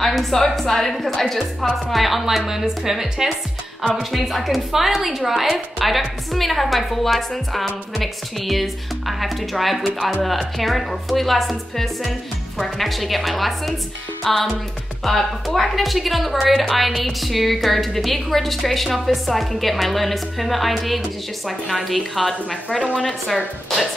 I'm so excited because I just passed my online learner's permit test, uh, which means I can finally drive. I don't, this doesn't mean I have my full license. Um, for the next two years, I have to drive with either a parent or a fully licensed person before I can actually get my license. Um, but before I can actually get on the road, I need to go to the vehicle registration office so I can get my learner's permit ID, which is just like an ID card with my photo on it. So let's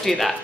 do that.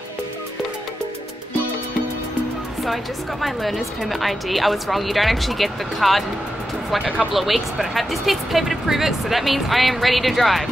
So I just got my learner's permit ID. I was wrong, you don't actually get the card for like a couple of weeks, but I have this piece of paper to prove it, so that means I am ready to drive.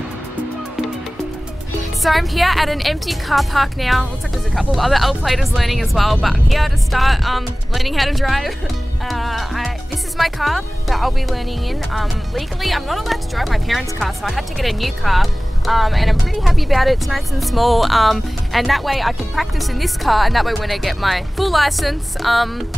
So I'm here at an empty car park now. Looks like there's a couple of other L-platers learning as well, but I'm here to start um, learning how to drive. Uh, I, this is my car that I'll be learning in. Um, legally, I'm not allowed to drive my parents' car, so I had to get a new car. Um, and I'm pretty happy about it. It's nice and small, um, and that way I can practice in this car, and that way when I get my full license, um,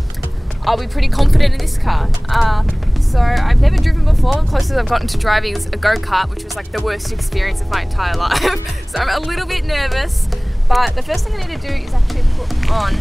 I'll be pretty confident in this car. Uh, so I've never driven before. The closest I've gotten to driving is a go-kart, which was like the worst experience of my entire life. so I'm a little bit nervous, but the first thing I need to do is actually put on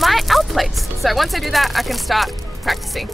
my L plates. So once I do that, I can start practicing.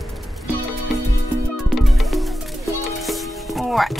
Alright.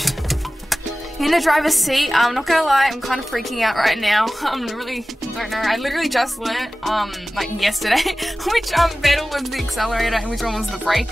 In the driver's seat, I'm not gonna lie, I'm kind of freaking out right now. I'm really, don't know, I literally just learnt, um, like yesterday, which um, pedal was the accelerator and which one was the brake.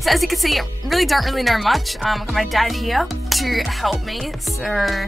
So as you can see, I really don't really know much. Um, I've got my dad here to help me, so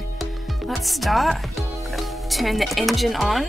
let's start. Turn the engine on.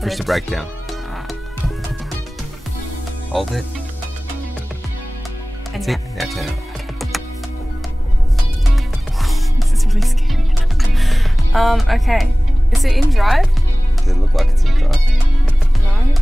Push the brake down. Hold it. And That's it. This is really scary. um, okay. Is it in drive? Does it look like it's in drive? No.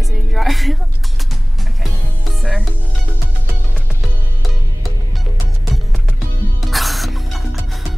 Is it in drive now? okay, so.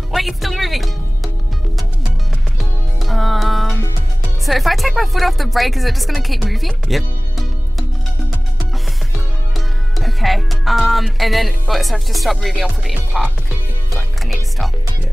Wait, it's still moving. Um, so if I take my foot off the brake, is it just gonna keep moving? Yep. Okay. Um, and then oh, so I have to stop moving. I'll put it in park. Like I need to stop. Yeah.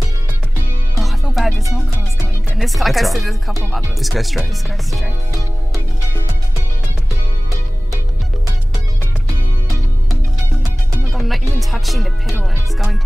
Oh, I feel bad. There's more cars coming. And this, like That's I said, there's a couple of others. Just go straight. Just go straight. Oh my god, I'm not even touching the pedal and it's going.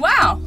Wow!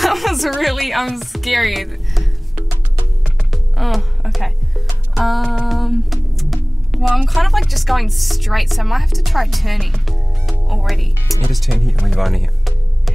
that was really um scary. Oh, okay. Um well I'm kind of like just going straight, so I might have to try turning already. Yeah, just turn here when you're lining here.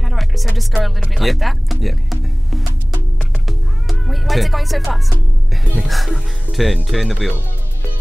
How do I so just go a little bit like Yep. that? Yep. Wait, why is it going so fast? turn, turn the wheel.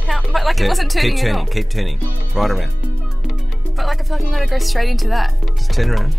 How, but like it wasn't turning Keep at all. turning, keep turning. Right around. But like I feel like I'm gonna go straight into that. Just turn around.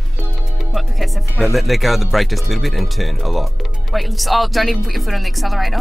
What? Okay, so Let, let, let go of the brake just a little bit and turn a lot. wait just, oh, don't even put your foot on the accelerator.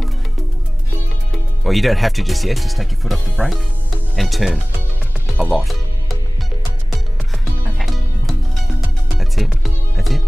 Well, you don't have to just yet. Just take your foot off the brake and turn a lot. Okay. That's it. That's it.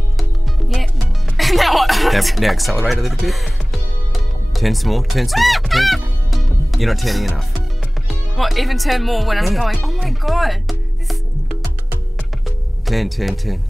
Yeah. now what? Now, now accelerate a little bit. Turn some more. Turn some more. Turn. You're not turning enough. what? Even turn more when I'm Yeah. going. Oh my god. This. Turn, turn, turn.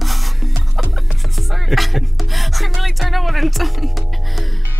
this is so bad. I really don't know what I'm doing.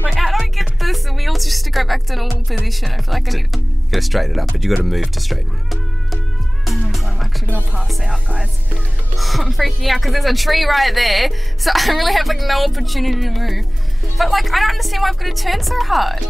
Wait, how do I get this wheel just to go back to normal position? I feel like I need. Gotta straighten it up, but you gotta move to straighten it. Oh my god, I'm actually gonna pass out, guys. I'm freaking out because there's a tree right there, so I really have like no opportunity to move. But like, I don't understand why I've got to turn so hard.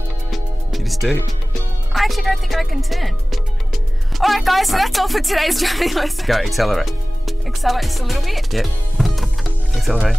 You just do. I actually don't think I can turn. Alright guys, so that's all for today's driving lesson. Go, accelerate. Accelerate just a little bit. Yep. Accelerate.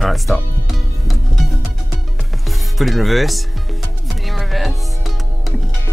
Alright, stop. Put it in reverse. Put it in reverse.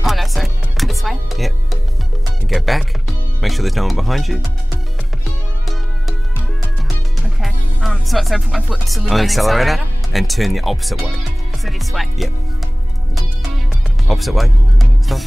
Oh no, sorry. This way. Yep. And go back. Make sure there's no one behind you. Okay. Um, so, so I put my foot a On on the accelerator accelerator. and turn the opposite way. So this way. Yep. Opposite way. Stop.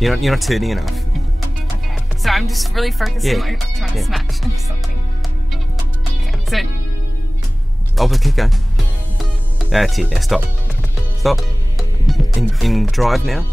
You're not, you're not turning enough. Okay. So I'm just really focusing Yeah. on trying to Yeah. smash into something. Okay. So Opposite, keep going. That's it. Now stop. Stop. In, in drive now.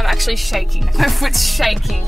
I'm actually shaking. My foot's shaking.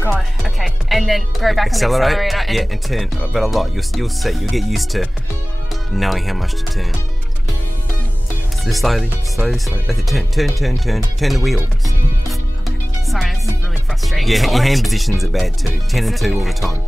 God. Okay. And then go back accelerate. on the accelerator. And yeah, and turn, but a lot. You'll you'll see. You'll get used to knowing how much to turn. Just slowly, slowly, slowly. That's it. Turn, turn, turn, turn. Turn the wheel. Sorry, this is really frustrating. Yeah, your hand positions are bad too. Ten and two all the time.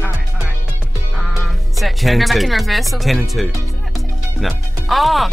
Alright, alright. Um, so should Ten we go back in reverse a little? Ten and two. Isn't that ten? No. Oh,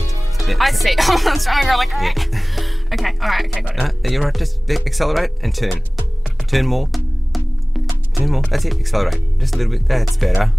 Yeah, I see. I'm trying to go like. Yeah. Okay, alright, okay, got it. No, you're right. Just accelerate and turn. Turn more. Turn more. That's it. Accelerate. Just a little bit. That's better.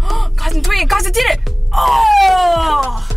guys, I'm doing it. Guys, I did it. Oh!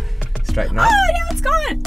Straighten up. Oh, now it's gone.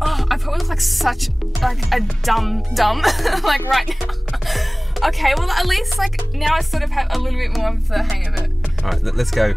Oh, I probably look like such like a dumb dumb like right now. okay, well at least like now I sort of have a little bit more of the hang of it. All right. Let's go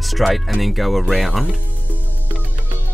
straight and then go around.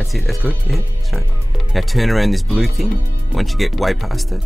That's it. That's good. Yeah. Straight. Now turn around this blue thing. Once you get way past it.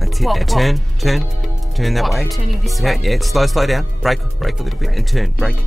That's it. What, now what? turn, turn, turn that What, way. turning this Yeah, way? yeah. Slow, slow down. Brake, brake a little bit, and turn. Brake.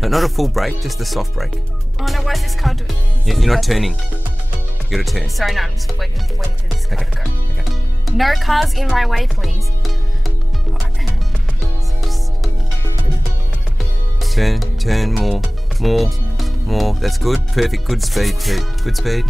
No, not a full brake, just a soft brake. Oh no, why is this car doing? You- You're not turning. You gotta turn. Sorry, no, I'm just waiting, waiting for this car Okay. to go. Okay. No cars in my way, please. Alright. So just- Turn, turn more, more, more. That's good. Perfect. Good speed too. Good speed.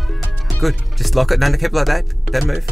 Good. Just lock it. No, no, keep it like that. Don't move.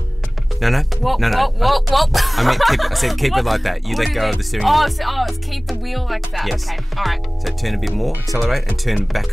No, no. Whoa, no, no. whoa, whoa. I mean, keep, I said keep it like that. You What let go mean? of the steering Oh, wheel. so, oh, it's keep the wheel like that. Yes. Okay, alright. So turn a bit more, accelerate, and turn back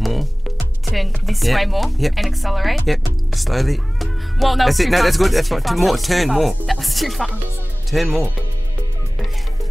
more. Turn this Yep, way more yep. and accelerate. Yep. Slowly. Well, no. That's it. No, fast. that's good. That That's fine. fast. More. That Turn more. That was too fast. Turn more.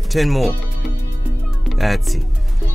Turn more. That's it.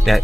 Now,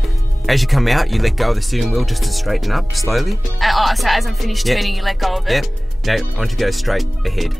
as you come out, you let go of the steering wheel just to straighten up slowly. Uh, oh, so as I'm finished Yep. turning, you let go of it. Yep. Now, I want you to go straight ahead.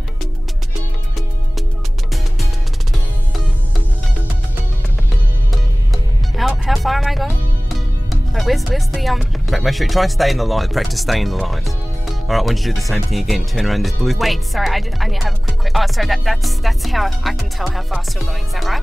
How, how far am I going? Wait, where's where's the um? Make, sure you try and stay in the line. Practice staying in the lines. All right. I want you to do the same thing again. Turn around this blue thing. Wait, sorry, I did. I need to have a quick quick. Oh, sorry, that that's that's how I can tell how fast you're going. Is that right?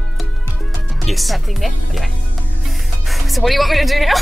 Yes. That thing there. Yeah. So what do you want me to do now?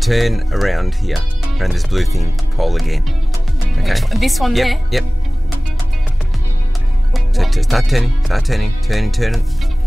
Turn around here, around this blue thing, pole again. Okay. Which? This one Yep. there. Yep. So start turning, start turning, turning, turning.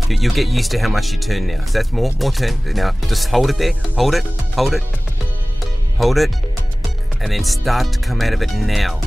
You, you'll get used to how much you turn now. So that's more, more turn. Now just hold it there, hold it, hold it, hold it, and then start to come out of it now.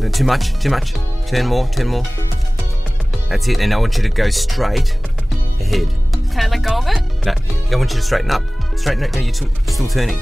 No, Too much, too much. Turn more, turn more. That's it. And I want you to go straight ahead. Can I let go of it? No, I want you to straighten up. Straighten up. No, you're still, turning.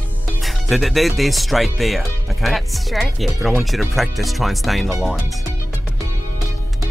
So they're, they're, they're straight there, okay? That's straight. Yeah, but I want you to practice, try and stay in the lines.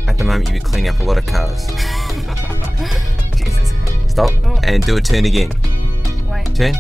At the moment, you'll be cleaning up a lot of cars. Jesus. Stop Oh. and do a turn again. Wait, Turn.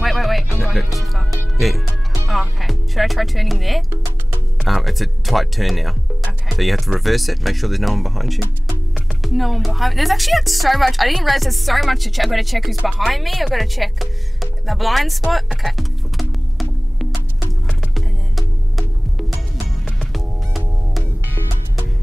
wait, wait, wait. I'm No, going no. too far. Yeah. Oh, okay. Should I try turning there? Um, it's a tight turn now. Okay. So you have to reverse it, make sure there's no one behind you. No one behind me. There's actually like so much. I didn't realize there's so much to check. I've got to check who's behind me. I've got to check the blind spot. Okay. And then.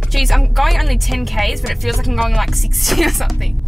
Geez, I'm going only 10 Ks, but it feels like I'm going like 60 or something.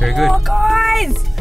Very good. Oh, guys!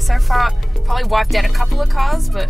So far, probably wiped out a couple of cars, but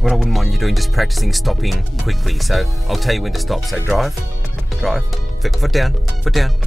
What I wouldn't mind you doing, just practicing stopping quickly. So I'll tell you when to stop. So drive, drive, foot, foot down, foot down,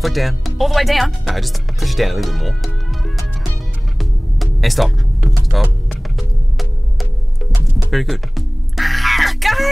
foot down. all the way down. No, just push it down a little bit more. And stop. Stop. Very good.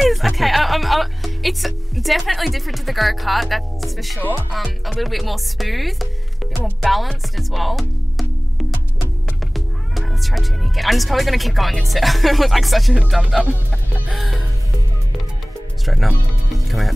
Guys, okay, I, I'm, i it's definitely different to the go kart, that's for sure. Um, a little bit more smooth, a bit more balanced as well. Alright, let's try turning again. I'm just probably gonna keep going in circles look like such a dum dum. Straighten up. Come out.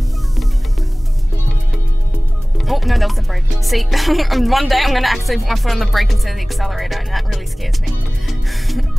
Oh no, that was the brake. See, one day I'm gonna actually put my foot on the brake instead of the accelerator, and that really scares me.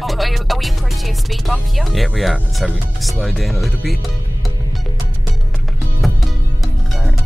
Oh, are, you, are we approaching a speed bump here? Yeah, we are. So we slow down a little bit.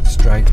Straight.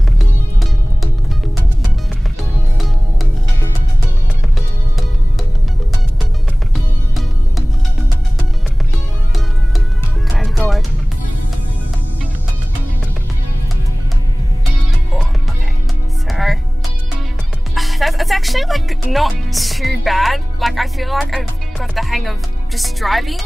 not too bad. Like I feel like I've got the hang of just driving,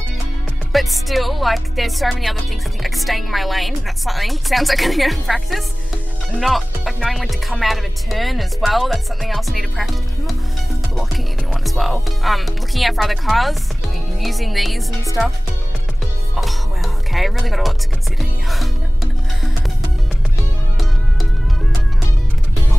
but still like there's so many other things I think like staying in my lane. That's something sounds like I'm gonna practice. Not like knowing when to come out of a turn as well. That's something else I need to practice. I'm not blocking anyone as well. Um, looking out for other cars, using these and stuff. Oh wow, okay, I really got a lot to consider here.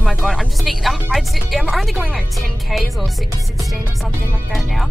my god, I'm just thinking, I'm, I, am only going like 10 Ks or 16 or something like that now.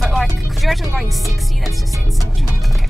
But like, could you imagine going 60? That's just harder. Okay.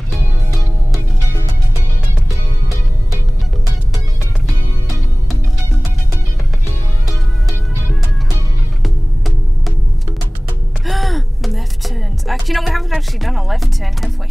left turns. Actually, no, we haven't actually done a left turn, have we?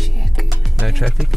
Check. No traffic.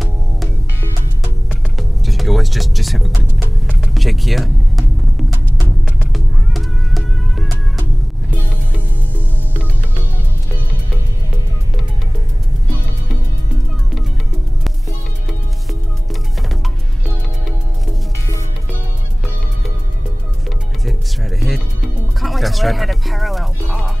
Can't wait Go to straight learn how to parallel park.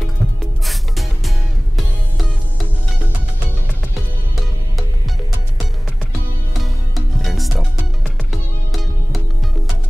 And stop.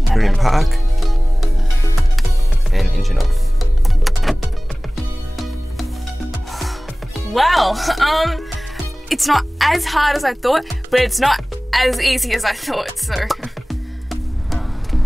Put it in park. And engine off. Well, um, it's not as hard as I thought, but it's not as easy as I thought, so.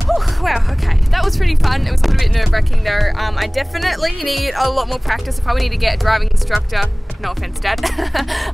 Whew, wow, okay. That was pretty fun. It was a little bit nerve wracking though. Um, I definitely need a lot more practice. I probably need to get a driving instructor. No offense, Dad.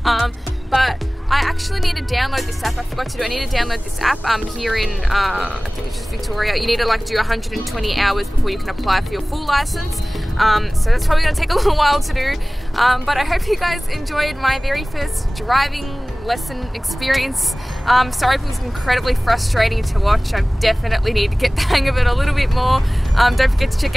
um, but I actually need to download this app. I forgot to do. I need to download this app. Um, here in uh, I think it's just Victoria. You need to like do 120 hours before you can apply for your full license. Um, so that's probably going to take a little while to do. Um, but I hope you guys enjoyed my very first driving lesson experience. Um, sorry if it was incredibly frustrating to watch. I definitely need to get the hang of it a little bit more. Um, don't forget to check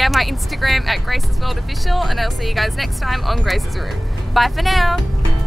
out my Instagram at Grace's World Official, and I'll see you guys next time on Grace's Room. Bye for now.